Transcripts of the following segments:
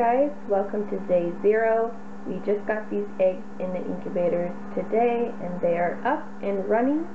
Guys, welcome to day zero. We just got these eggs in the incubators today and they are up and running.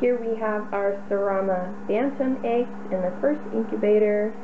Here we have our Serama Bantam eggs in the first incubator.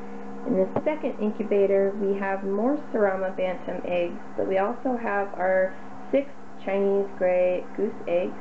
In the second incubator we have more Serama Bantam eggs, but we also have our six Chinese gray goose eggs.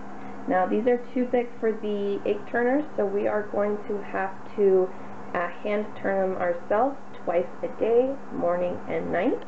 Now these are too big for the egg turners, so we are going to have to uh, hand turn them ourselves twice a day, morning and night.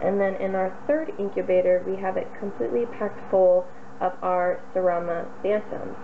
And then in our third incubator, we have it completely packed full of our Serama Bantams.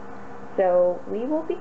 So we will be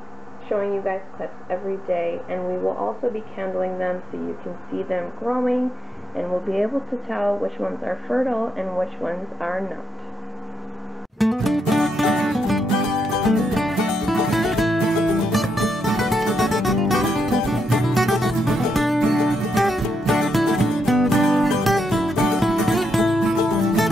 showing you guys clips every day, and we will also be candling them so you can see them growing, and we'll be able to tell which ones are fertile and which ones are not.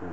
So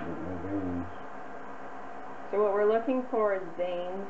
what we're looking for is veins.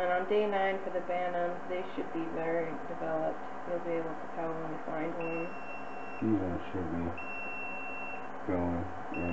And on day nine for the Bantams, they should be very developed. You'll be able to tell when you find one. These ones should be going, yeah.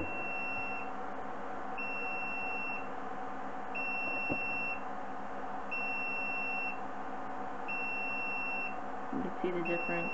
You can see the difference.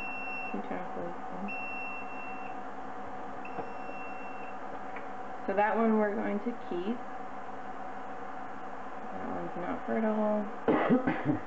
Can you turn close So that one we're going to keep. That one's not fertile.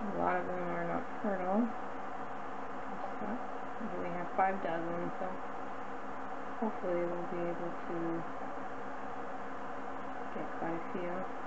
A lot of them are not fertile. We have five dozen, so hopefully we'll be able to get quite a few.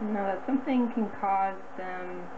Now that something can cause them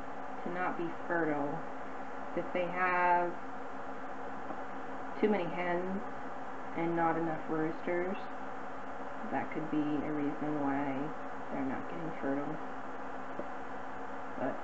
to not be fertile. If they have too many hens and not enough roosters, that could be a reason why they're not getting fertile. But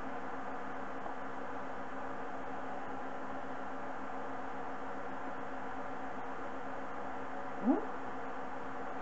oh,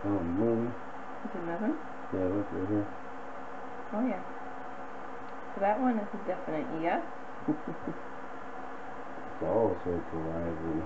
Oh, moving. there's another. Yeah, look right here. Oh yeah. So that one is a definite yes. It's all sorts of lively.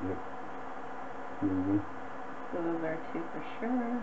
Yep. Moving. So those are two for sure.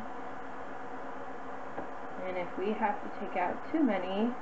And if we have to take out too many,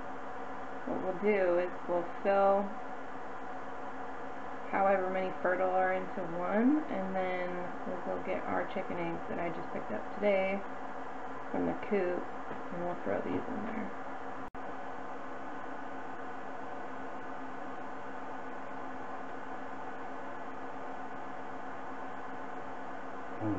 what we'll do is we'll fill however many fertile are into one, and then we'll go get our chicken eggs that I just picked up today from the coop, and we'll throw these in there. Oh.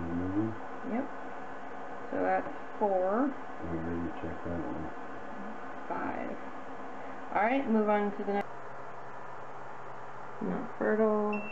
Yep. So that's four, I already checked that one. five. Alright, move on to the next. Fertile.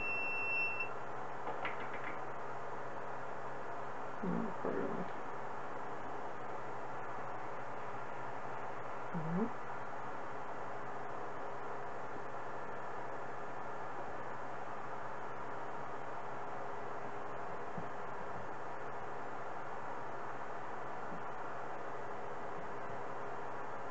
Not fertile. Mhm.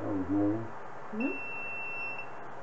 Oh, moving. Mhm.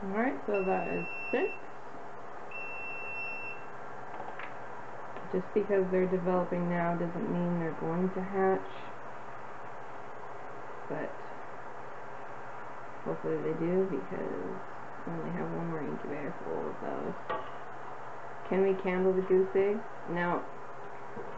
Alright, so that is six. just because they're developing now doesn't mean they're going to hatch. But hopefully they do because we only have one more incubator full of those. Can we candle the goose eggs? Now,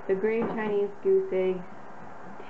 the gray Chinese goose eggs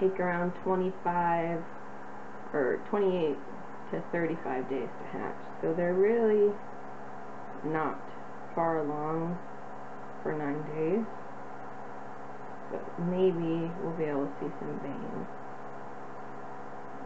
take around 25 or 28 to 35 days to hatch. So they're really not far along for nine days. But maybe we'll be able to see some veins.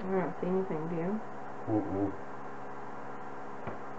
I don't see anything, do you? Mm, Mm-mm.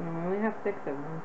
I only have six of them.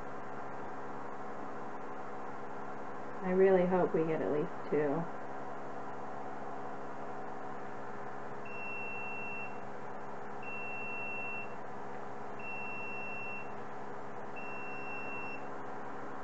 I really hope we get at least two.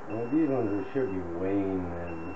Well, these ones should be weighing and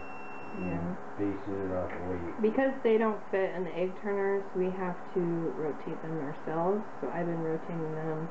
Yeah. basing it off weight. Because they don't fit in the egg turners, we have to rotate them ourselves. So I've been rotating them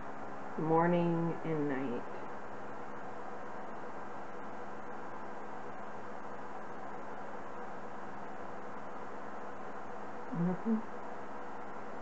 morning and night. Nothing.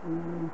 Mm.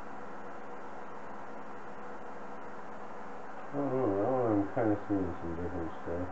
I don't know, I'm kind of seeing some different stuff.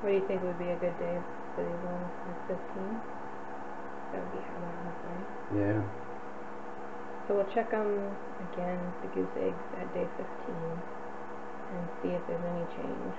What do you think would be a good day for these ones? Like 15? That would be how long hopefully. Yeah. So we'll check them again, the goose eggs, at day 15 and see if there's any change.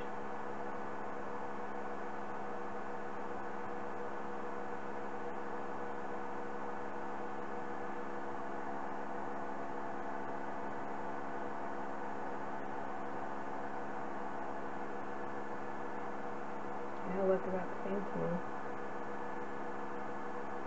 They all look about the same to me.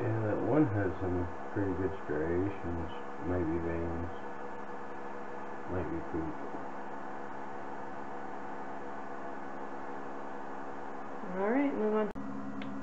Yeah, that one has some pretty good striations. Maybe veins. Might be poop. Alright, move on.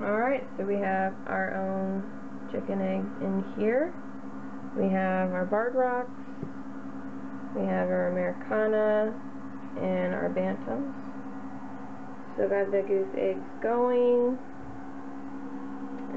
Alright, so we have our own chicken eggs in here. We have our barred rocks. We have our Americana and our bantams. So got the goose eggs going.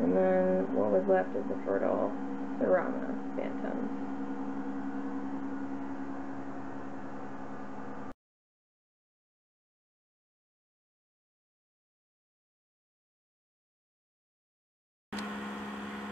And then what was left is the fertile Serama bantams.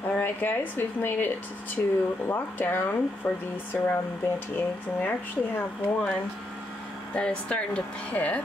Alright guys, we've made it to lockdown for the Saram Banty eggs and we actually have one that is starting to pip.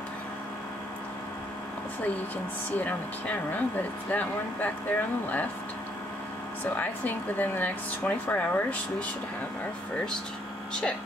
Hopefully you can see it on the camera, but it's that one back there on the left. So I think within the next 24 hours we should have our first chick.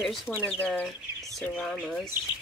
Here's one of the Seramas,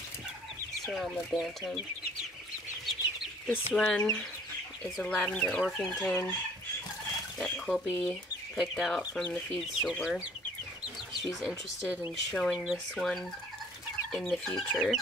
Serama Bantam. This one is a Lavender Orpington that Colby picked out from the feed store. She's interested in showing this one in the future.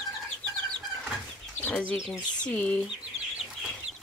As you can see,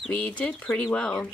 we did pretty well.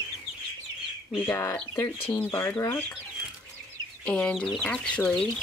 We got 13 barred rock, and we actually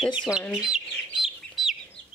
This one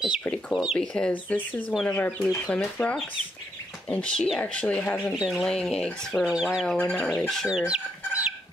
is pretty cool because this is one of our blue Plymouth rocks and she actually hasn't been laying eggs for a while, we're not really sure.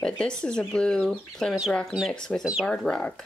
But this is a blue Plymouth rock mix with a barred rock.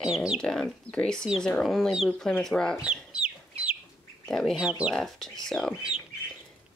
And um, Gracie is our only blue Plymouth rock that we have left. So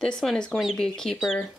this one is going to be a keeper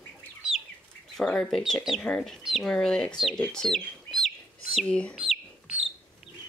for our big chicken herd. And we're really excited to see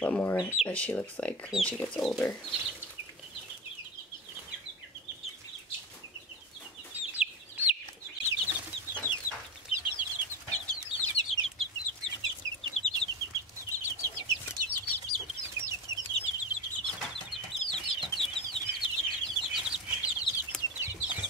what more that she looks like when she gets older.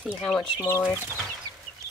See how much smaller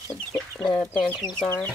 the, the bantams are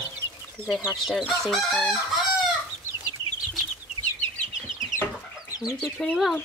because they hatched out at the same time. We did pretty well.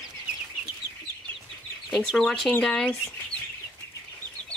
Thanks for watching, guys.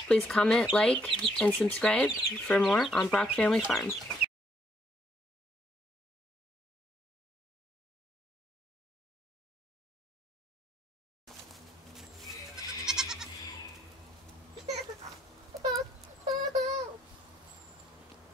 Please comment, like, and subscribe for more on Brock Family Farm.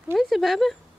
What is it, Baba?